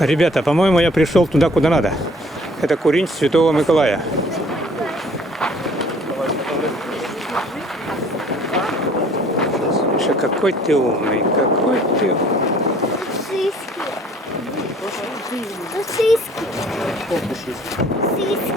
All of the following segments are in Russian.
Ребята, по-моему, я пришел туда, куда надо. Это курень Святого Миколая. Миша, какой ты умный, какой ты умный. Сиськи. Сиськи. Сиськи.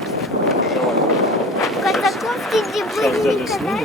Катаковки не были никогда.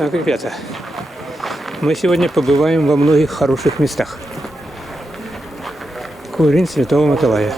Так, ребята, мы сегодня побываем во многих хороших местах. Курень Святого Миколая.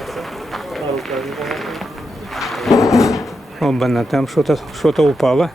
Оба-на, там что-то что упало.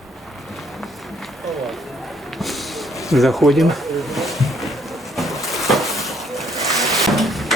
Заходим.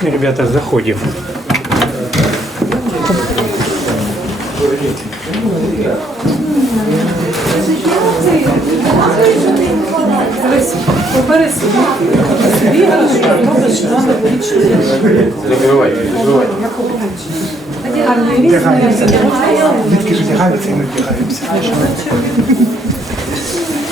Ребята, заходим. Дивись, побери собі, робиш надо вирішити. Не вбивай, не вбивай. Дітки ж вдягаються і ми вдягаємося.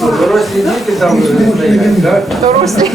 Дорослі діти там стоять, так? Дорослі.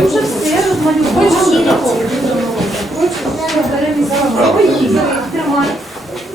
Ми вже все розмалювали. Беремо за тримай.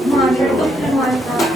Мамі, тримай, так.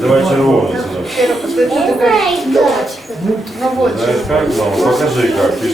Давай червоный Знаешь как, Лама? Покажи как. Ты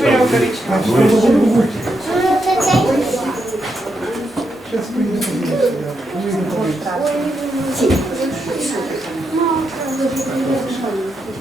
Сейчас принесу.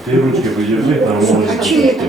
Ты ручки придержи, там можно. А че это?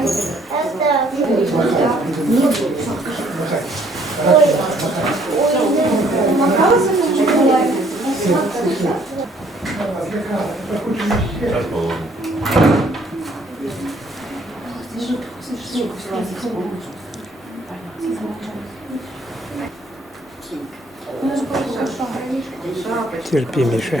Терпи, Миша.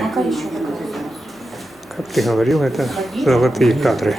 Как ты говорил, это золотые кадры.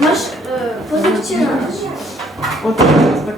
Маш, позавчера. От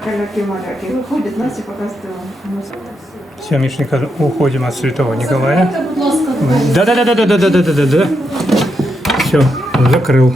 каляки маляки виходять, нас і показують музику. Все, Мишенька, уходим от Святого Николая. Да-да-да-да-да-да-да-да-да. Все, закрыл.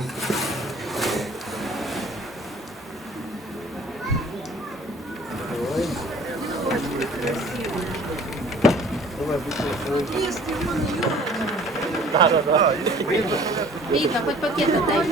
Видно, хоть пакет отдай.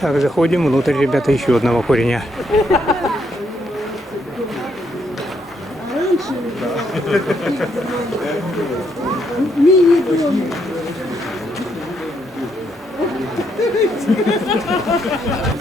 Так, заходим внутрь, ребята, еще одного куреня.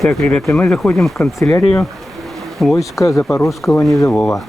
Так, ребята, мы заходим в канцелярию войска Запорожского низового.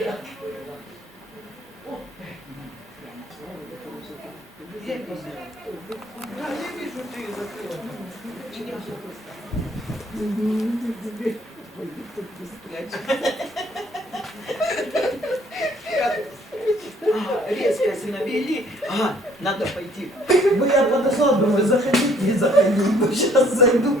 Резко навели, ага, надо пойти. Ну, я подошла, думаю, заходить, не заходить, сейчас зайду.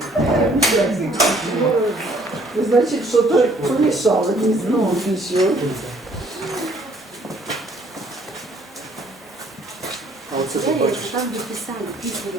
Значит, що то помішало не знаю. нічого. А оце ти бачиш. Там дописали пісні,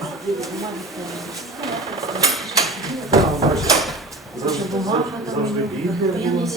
Завжди бумага. Завжди бігає.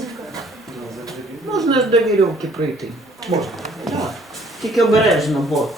Можна до веревки прийти. Можно. Так. Тільки обережно, бо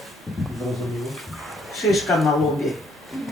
Зрозуміло. шишка на лобі.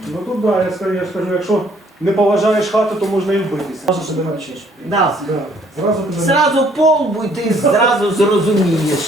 Ну тут так, я скажу, якщо не поважаєш хату, то можна і вбитися. Зразу себе навчиш. Да. Да. Зразу тебе Зразу полбу і ти зразу зрозумієш.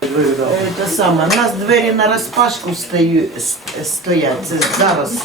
двері, да. Е, Те саме, у нас двері на розпашку стою, с- стоять. Це зараз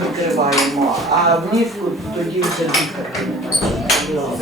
відкриваємо, а влітку тоді вже дихати не бачимо.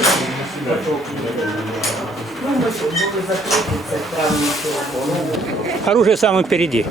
Ну, ми що, буде закрити це травні цього. Оружие самое впереди.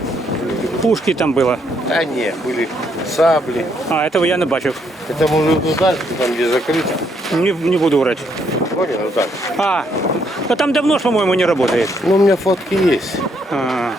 Пушки там было. А нет, были сабли. А, этого я не бачив. Это можно туда, там где закрыто. Не, не буду врать. Понял? Вот так. А, да там давно ж, по-моему, не работает. Ну, у меня фотки есть. А.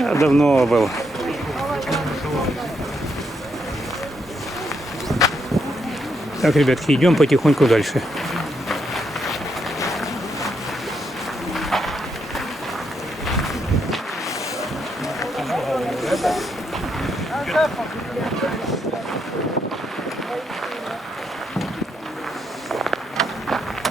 Я давно был. Так, ребятки, идем потихоньку дальше.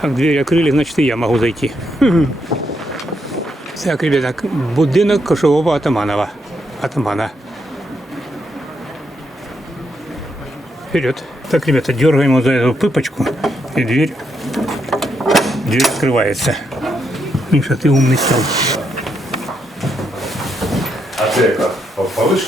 Так, дверь открыли, значит и я могу зайти. Так, ребята, будинок кошового атаманова. Атамана. Вперед. Так, ребята, дергаем вот за эту пыпочку, и дверь, дверь открывается. Миша, ты умный стал. А це яка? По- Повише?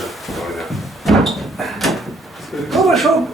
Ну, вийшов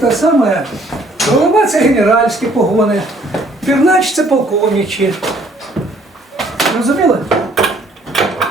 це саме. Голова це генеральські погони, півнач це полковничі. Розуміли?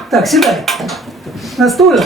Так, сідай. На стулі.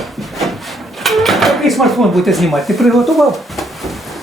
Який смартфон будете знімати? Ти приготував?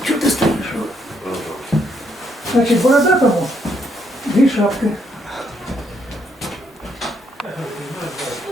Чого ти стоїш? Значить, бородатому дві шапки.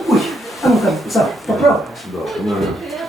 Ой, а ну там, сам, поправ.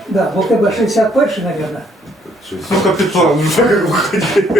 Да, бо в тебе 61-й, мабуть. Ну, капітан, ну так як виходить.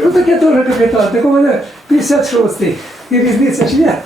Ну так я теж капітан, так у мене 56-й. І різниця ж є.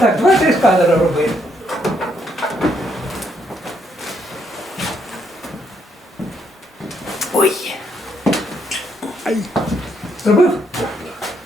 Так, два-три кадри роби. Ой. Ай. Зробив?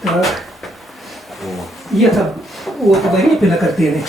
Так. Є там у тебе ріпі на картини.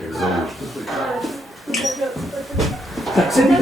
Як залужно. Так, сиди,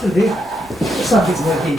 сиди. Сам візьми.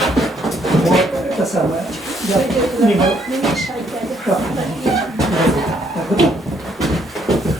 О, це саме. Я ніби шапку.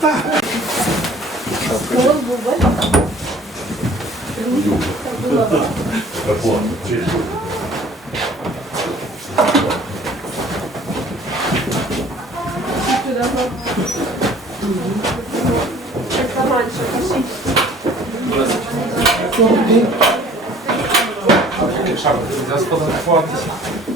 Так, готов? Тепло.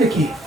The key.